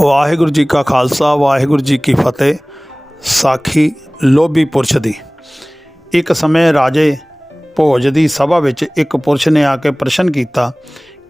ਵਾਹਿਗੁਰੂ ਜੀ ਕਾ ਖਾਲਸਾ, ਵਾਹਿਗੁਰੂ ਜੀ ਕੀ ਫਤਿਹ। ਸਾਖੀ ਲੋਭੀ ਪੁਰਸ਼ ਦੀ। ਇੱਕ ਸਮੇਂ ਰਾਜੇ ਭੋਜ ਦੀ ਸਭਾ ਵਿੱਚ ਇੱਕ ਪੁਰਸ਼ ਨੇ ਆ ਕੇ ਪ੍ਰਸ਼ਨ ਕੀਤਾ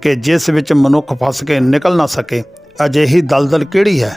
ਕਿ ਜਿਸ ਵਿੱਚ ਮਨੁੱਖ ਫਸ ਕੇ ਨਿਕਲ ਨਾ ਸਕੇ, ਅਜਿਹੀ ਦਲਦਲ ਕਿਹੜੀ ਹੈ?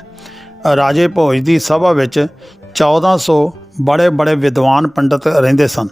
ਰਾਜੇ ਭੋਜ ਦੀ ਸਭਾ ਵਿੱਚ 1400 ਬੜੇ ਬੜੇ ਵਿਦਵਾਨ ਪੰਡਤ ਰਹਿੰਦੇ ਸਨ।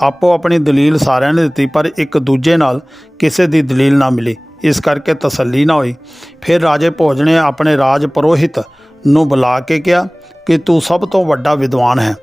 ਆਪੋ ਆਪਣੀ ਦਲੀਲ ਸਾਰਿਆਂ ਨੇ ਦਿੱਤੀ, ਪਰ ਇੱਕ ਦੂਜੇ ਨਾਲ ਕਿਸੇ ਦੀ ਦਲੀਲ ਨਾ ਮਿਲੀ। ਇਸ ਕਰਕੇ ਤਸੱਲੀ ਨਾ ਹੋਈ। ਫਿਰ ਰਾਜੇ ਭੋਜ ਨੇ ਆਪਣੇ ਰਾਜ ਪਰੋਹਿਤ ਨੂੰ ਬੁਲਾ ਕੇ ਕਿਹਾ ਕਿ ਤੂੰ ਸਭ ਤੋਂ ਵੱਡਾ ਵਿਦਵਾਨ ਹੈ।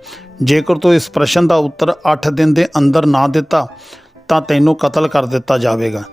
ਜੇਕਰ ਤੂੰ ਇਸ ਪ੍ਰਸ਼ਨ ਦਾ ਉੱਤਰ 8 ਦਿਨ ਦੇ ਅੰਦਰ ਨਾ ਦਿੱਤਾ, ਤਾਂ ਤੈਨੂੰ ਕਤਲ ਕਰ ਦਿੱਤਾ ਜਾਵੇਗਾ।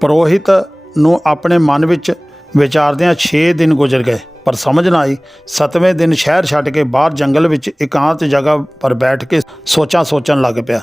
ਪਰੋਹਿਤ ਨੂੰ ਆਪਣੇ ਮਨ ਵਿੱਚ ਵਿਚਾਰਦਿਆਂ 6 ਦਿਨ ਗੁਜ਼ਰ ਗਏ, ਪਰ ਸਮਝ ਨਾ ਆਈ। 7ਵੇਂ ਦਿਨ ਸ਼ਹਿਰ ਛੱਡ ਕੇ ਬਾਹਰ ਜੰਗਲ ਵਿੱਚ ਇਕਾਂਤ ਜਗ੍ਹਾ ਪਰ ਬੈਠ ਕੇ ਸੋਚਾਂ ਸੋਚਣ ਲੱਗ ਪਿਆ।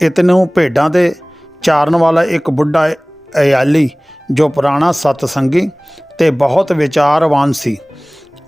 ਇਤਨੂੰ ਭੇਡਾਂ ਦੇ ਚਾਰਨ ਵਾਲਾ ਇੱਕ ਬੁੱਢਾ ਅਯਾਲੀ ਜੋ ਪੁਰਾਣਾ ਸਤਸੰਗੀ ਤੇ ਬਹੁਤ ਵਿਚਾਰਵਾਨ ਸੀ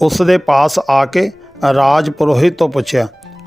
ਉਸ ਦੇ ਪਾਸ ਆ ਕੇ ਰਾਜ ਪੁਰੋਹਿਤ ਤੋਂ ਪੁੱਛਿਆ,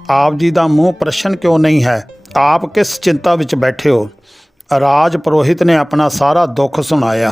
ਆਪ ਜੀ ਦਾ ਮੂੰਹ ਪ੍ਰਸ਼ਨ ਕਿਉਂ ਨਹੀਂ ਹੈ? ਆਪ ਕਿਸ ਚਿੰਤਾ ਵਿੱਚ ਬੈਠੇ ਹੋ? ਰਾਜ ਪੁਰੋਹਿਤ ਨੇ ਆਪਣਾ ਸਾਰਾ ਦੁੱਖ ਸੁਣਾਇਆ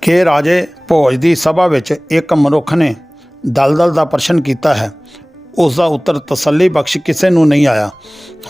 ਕਿ ਰਾਜੇ ਭੋਜ ਦੀ ਸਭਾ ਵਿੱਚ ਇੱਕ ਮਨੁੱਖ ਨੇ ਦਲਦਲ ਦਾ ਪ੍ਰਸ਼ਨ ਕੀਤਾ ਹੈ। ਉਸ ਦਾ ਉੱਤਰ ਤਸੱਲੀ ਬਖਸ਼ ਕਿਸੇ ਨੂੰ ਨਹੀਂ ਆਇਆ।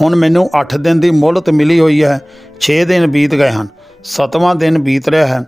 ਹੁਣ ਮੈਨੂੰ 8 ਦਿਨ ਦੀ ਮੋਹਲਤ ਮਿਲੀ ਹੋਈ ਹੈ 6 ਦਿਨ ਬੀਤ ਗਏ ਹਨ। 7ਵਾਂ ਦਿਨ ਬੀਤ ਰਿਹਾ ਹੈ,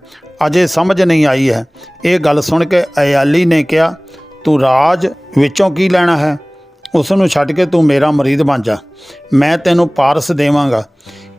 ਅਜੇ ਸਮਝ ਨਹੀਂ ਆਈ ਹੈ। ਇਹ ਗੱਲ ਸੁਣ ਕੇ ਅਯਾਲੀ ਨੇ ਕਿਹਾ, ਤੂੰ ਰਾਜ ਵਿੱਚੋਂ ਕੀ ਲੈਣਾ ਹੈ? ਉਸ ਨੂੰ ਛੱਡ ਕੇ ਤੂੰ ਮੇਰਾ ਮਰੀਦ ਬਣ ਜਾ। ਮੈਂ ਤੈਨੂੰ ਪਾਰਸ ਦੇਵਾਂਗਾ,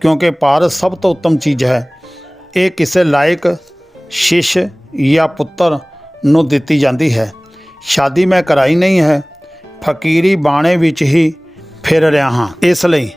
ਕਿਉਂਕਿ ਪਾਰਸ ਸਭ ਤੋਂ ਉੱਤਮ ਚੀਜ਼ ਹੈ। ਇਹ ਕਿਸੇ ਲਾਇਕ ਸ਼ਿਸ਼ ਜਾਂ ਪੁੱਤਰ ਨੂੰ ਦਿੱਤੀ ਜਾਂਦੀ ਹੈ। ਸ਼ਾਦੀ ਮੈਂ ਕਰਾਈ ਨਹੀਂ ਹੈ, ਫਕੀਰੀ ਬਾਣੇ ਵਿੱਚ ਹੀ ਫਿਰ ਰਿਹਾ ਹਾਂ। ਇਸ ਲਈ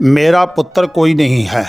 ਮੇਰਾ ਪੁੱਤਰ ਕੋਈ ਨਹੀਂ ਹੈ।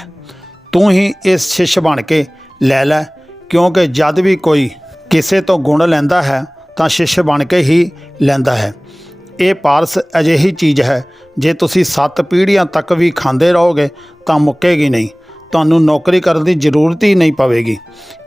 ਤੂੰ ਹੀ ਇਸ ਸ਼ਿਸ਼ ਬਣ ਕੇ ਲੈ ਲੈ, ਕਿਉਂਕਿ ਜਦ ਵੀ ਕੋਈ ਕਿਸੇ ਤੋਂ ਗੁਣ ਲੈਂਦਾ ਹੈ, ਤਾਂ ਸ਼ਿਸ਼ ਬਣ ਕੇ ਹੀ ਲੈਂਦਾ ਹੈ। ਇਹ ਪਾਰਸ ਅਜਿਹੀ ਚੀਜ਼ ਹੈ, ਜੇ ਤੁਸੀਂ ਸੱਤ ਪੀੜ੍ਹੀਆਂ ਤੱਕ ਵੀ ਖਾਂਦੇ ਰਹੋਗੇ, ਤਾਂ ਮੁੱਕੇਗੀ ਨਹੀਂ। ਤੁਹਾਨੂੰ ਨੌਕਰੀ ਕਰਨ ਦੀ ਜ਼ਰੂਰਤ ਹੀ ਨਹੀਂ ਪਵੇਗੀ।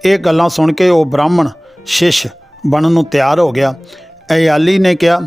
ਇਹ ਗੱਲਾਂ ਸੁਣ ਕੇ ਉਹ ਬ੍ਰਾਹਮਣ ਸ਼ਿਸ਼ ਬਣਨ ਨੂੰ ਤਿਆਰ ਹੋ ਗਿਆ। ਅਯਾਲੀ ਨੇ ਕਿਹਾ,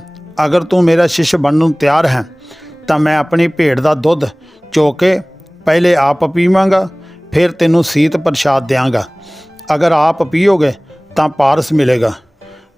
ਅਗਰ ਤੂੰ ਮੇਰਾ ਸ਼ਿਸ਼ ਬਣਨ ਨੂੰ ਤਿਆਰ ਹੈ, ਤਾਂ ਮੈਂ ਆਪਣੀ ਭੇਡ ਦਾ ਦੁੱਧ ਚੋ ਕੇ ਪਹਿਲੇ ਆਪ ਪੀਵਾਂਗਾ ਫਿਰ ਤੈਨੂੰ ਸੀਤ ਪ੍ਰਸ਼ਾਦ ਦਿਆਂਗਾ। ਅਗਰ ਆਪ ਪੀਓਗੇ ਤਾਂ ਪਾਰਸ ਮਿਲੇਗਾ।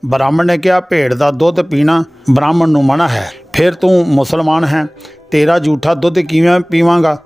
ਬ੍ਰਾਹਮਣ ਨੇ ਕਿਹਾ, ਭੇਡ ਦਾ ਦੁੱਧ ਪੀਣਾ ਬ੍ਰਾਹਮਣ ਨੂੰ ਮਨਾ ਹੈ। ਫਿਰ ਤੂੰ ਮੁਸਲਮਾਨ ਹੈ, ਤੇਰਾ ਝੂਠਾ ਦੁੱਧ ਕਿਵੇਂ ਪੀਵਾਂਗਾ?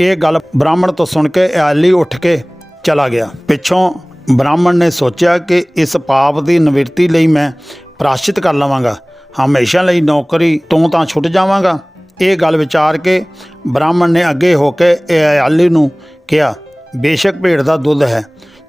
ਇਹ ਗੱਲ ਬ੍ਰਾਹਮਣ ਤੋਂ ਸੁਣ ਕੇ ਆਲੀ ਉੱਠ ਕੇ ਚਲਾ ਗਿਆ। ਪਿੱਛੋਂ ਬ੍ਰਾਹਮਣ ਨੇ ਸੋਚਿਆ ਕਿ ਇਸ ਪਾਪ ਦੀ ਨਿਵਰਤੀ ਲਈ ਮੈਂ ਪ੍ਰਾਸ਼ਚਿਤ ਕਰ ਲਵਾਂਗਾ। ਹਮੇਸ਼ਾ ਲਈ ਨੌਕਰੀ ਤੋਂ ਤਾਂ ਛੁੱਟ ਜਾਵਾਂਗਾ। ਇਹ ਗੱਲ ਵਿਚਾਰ ਕੇ ਬ੍ਰਾਹਮਣ ਨੇ ਅੱਗੇ ਹੋ ਕੇ ਆਲੀ ਨੂੰ ਕਿਹਾ, ਬੇਸ਼ੱਕ ਭੇਡ ਦਾ ਦੁੱਧ ਹੈ,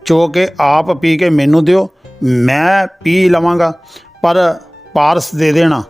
ਚੋ ਕੇ ਆਪ ਪੀ ਕੇ ਮੈਨੂੰ ਦਿਓ, ਮੈਂ ਪੀ ਲਵਾਂਗਾ, ਪਰ ਪਾਰਸ ਦੇ ਦੇਣਾ।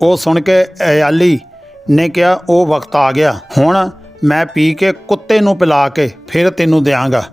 ਉਹ ਸੁਣ ਕੇ ਅਯਾਲੀ ਨੇ ਕਿਹਾ, ਉਹ ਵਕਤ ਆ ਗਿਆ, ਹੁਣ ਮੈਂ ਪੀ ਕੇ ਕੁੱਤੇ ਨੂੰ ਪਿਲਾ ਕੇ ਫਿਰ ਤੈਨੂੰ ਦਿਆਂਗਾ।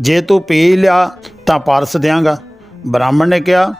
ਜੇ ਤੂੰ ਪੀ ਲਿਆ ਤਾਂ ਪਾਰਸ ਦਿਆਂਗਾ। ਬ੍ਰਾਹਮਣ ਨੇ ਕਿਹਾ,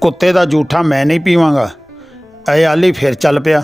ਕੁੱਤੇ ਦਾ ਜੂਠਾ ਮੈਂ ਨਹੀਂ ਪੀਵਾਂਗਾ। ਅਯਾਲੀ ਫਿਰ ਚੱਲ ਪਿਆ।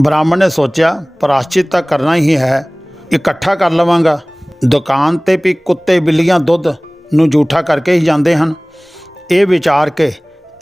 ਬ੍ਰਾਹਮਣ ਨੇ ਸੋਚਿਆ, ਪ੍ਰਾਸ਼ਚਿਤ ਤਾਂ ਕਰਨਾ ਹੀ ਹੈ, ਇਕੱਠਾ ਕਰ ਲਵਾਂਗਾ। ਦੁਕਾਨ ਤੇ ਵੀ ਕੁੱਤੇ ਬਿੱਲੀਆਂ ਦੁੱਧ ਨੂੰ ਜੂਠਾ ਕਰਕੇ ਹੀ ਜਾਂਦੇ ਹਨ। ਇਹ ਵਿਚਾਰ ਕੇ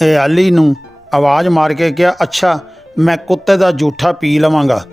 ਅਯਾਲੀ ਨੂੰ ਆਵਾਜ਼ ਮਾਰ ਕੇ ਕਿਹਾ, ਅੱਛਾ, ਮੈਂ ਕੁੱਤੇ ਦਾ ਜੂਠਾ ਪੀ ਲਵਾਂਗਾ।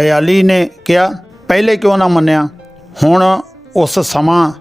ਅਯਾਲੀ ਨੇ ਕਿਹਾ, ਪਹਿਲੇ ਕਿਉਂ ਨਾ ਮੰਨਿਆ? ਹੁਣ ਉਸ ਸਮਾਂ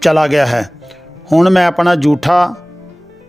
ਚਲਾ ਗਿਆ ਹੈ। ਹੁਣ ਮੈਂ ਆਪਣਾ ਜੂਠਾ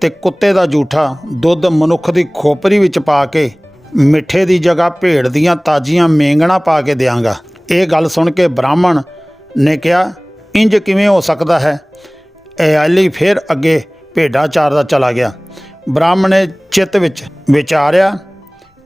ਤੇ ਕੁੱਤੇ ਦਾ ਜੂਠਾ ਦੁੱਧ ਮਨੁੱਖ ਦੀ ਖੋਪਰੀ ਵਿੱਚ ਪਾ ਕੇ ਮਿੱਠੇ ਦੀ ਜਗ੍ਹਾ ਭੇਡ ਦੀਆਂ ਤਾਜ਼ੀਆਂ ਮੇਂਗਣਾ ਪਾ ਕੇ ਦਿਆਂਗਾ। ਇਹ ਗੱਲ ਸੁਣ ਕੇ ਬ੍ਰਾਹਮਣ ਨੇ ਕਿਹਾ, ਇੰਜ ਕਿਵੇਂ ਹੋ ਸਕਦਾ ਹੈ? ਅਯਾਲੀ ਫਿਰ ਅੱਗੇ ਭੇਡਾਂ ਚਾਰਦਾ ਚਲਾ ਗਿਆ। ਬ੍ਰਾਹਮਣ ਨੇ ਚਿੱਤ ਵਿੱਚ ਵਿਚਾਰਿਆ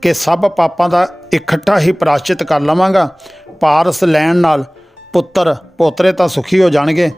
ਕਿ ਸਭ ਪਾਪਾਂ ਦਾ ਇਕੱਠਾ ਹੀ ਪ੍ਰਾਸ਼ਚਿਤ ਕਰ ਲਵਾਂਗਾ। ਪਾਰਸ ਲੈਣ ਨਾਲ ਪੁੱਤਰ ਪੋਤਰੇ ਤਾਂ ਸੁਖੀ ਹੋ ਜਾਣਗੇ।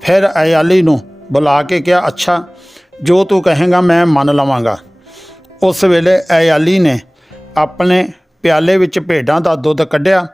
ਫਿਰ ਅਯਾਲੀ ਨੂੰ ਬੁਲਾ ਕੇ ਕਿਹਾ, ਅੱਛਾ, ਜੋ ਤੂੰ ਕਹੇਗਾ ਮੈਂ ਮੰਨ ਲਵਾਂਗਾ। ਉਸ ਵੇਲੇ ਅਯਾਲੀ ਨੇ ਆਪਣੇ ਪਿਆਲੇ ਵਿੱਚ ਭੇਡਾਂ ਦਾ ਦੁੱਧ ਕੱਢਿਆ।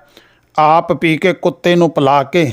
ਆਪ ਪੀ ਕੇ ਕੁੱਤੇ ਨੂੰ ਪਿਲਾ ਕੇ,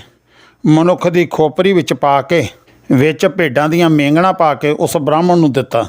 ਮਨੁੱਖ ਦੀ ਖੋਪਰੀ ਵਿੱਚ ਪਾ ਕੇ, ਵਿੱਚ ਭੇਡਾਂ ਦੀਆਂ ਮੇਂਗਣਾ ਪਾ ਕੇ ਉਸ ਬ੍ਰਾਹਮਣ ਨੂੰ ਦਿੱਤਾ।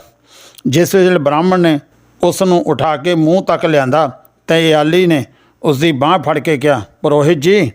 ਜਿਸ ਵੇਲੇ ਬ੍ਰਾਹਮਣ ਨੇ ਉਸ ਨੂੰ ਉਠਾ ਕੇ ਮੂੰਹ ਤੱਕ ਲਿਆਂਦਾ, ਤੇ ਅਯਾਲੀ ਨੇ ਉਸ ਦੀ ਬਾਹ ਫੜ ਕੇ ਕਿਹਾ, ਪੁਰੋਹਿਤ ਜੀ,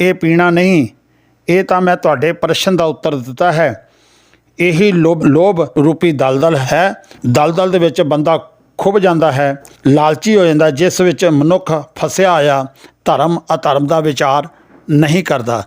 ਇਹ ਪੀਣਾ ਨਹੀਂ, ਇਹ ਤਾਂ ਮੈਂ ਤੁਹਾਡੇ ਪ੍ਰਸ਼ਨ ਦਾ ਉੱਤਰ ਦਿੱਤਾ ਹੈ। ਇਹੀ ਲੋਭ ਲੋਭ ਰੂਪੀ ਦਲਦਲ ਹੈ। ਦਲਦਲ ਦੇ ਵਿੱਚ ਬੰਦਾ ਖੁੱਭ ਜਾਂਦਾ ਹੈ, ਲਾਲਚੀ ਹੋ ਜਾਂਦਾ, ਜਿਸ ਵਿੱਚ ਮਨੁੱਖ ਫਸਿਆ ਆਇਆ ਧਰਮ ਅਧਰਮ ਦਾ ਵਿਚਾਰ ਨਹੀਂ ਕਰਦਾ।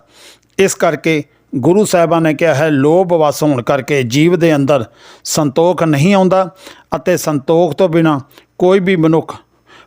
ਇਸ ਕਰਕੇ ਗੁਰੂ ਸਾਹਿਬਾਨ ਨੇ ਕਿਹਾ ਹੈ, ਲੋਭ ਵਸ ਹੋਣ ਕਰਕੇ ਜੀਵ ਦੇ ਅੰਦਰ ਸੰਤੋਖ ਨਹੀਂ ਆਉਂਦਾ ਅਤੇ ਸੰਤੋਖ ਤੋਂ ਬਿਨਾ ਕੋਈ ਵੀ ਮਨੁੱਖ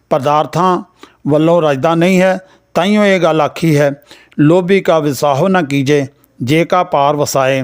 ਪਦਾਰਥਾਂ ਵੱਲੋਂ ਰਜਦਾ ਨਹੀਂ ਹੈ। ਤਾਈਓ ਇਹ ਗੱਲ ਆਖੀ ਹੈ, ਲੋਭੀ ਕਾ ਵਿਸਾਹੋ ਨਾ ਕੀਜੇ, ਜੇ ਕਾ ਪਾਰ ਵਸਾਏ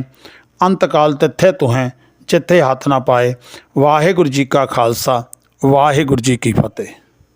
ਅੰਤ ਕਾਲ ਤਿੱਥੇ ਤੁਹੈ ਜਿੱਥੇ ਹੱਥ ਨਾ ਪਾਏ। ਵਾਹਿਗੁਰੂ ਜੀ ਕਾ ਖਾਲਸਾ, ਵਾਹਿਗੁਰੂ ਜੀ ਕੀ ਫਤਿਹ।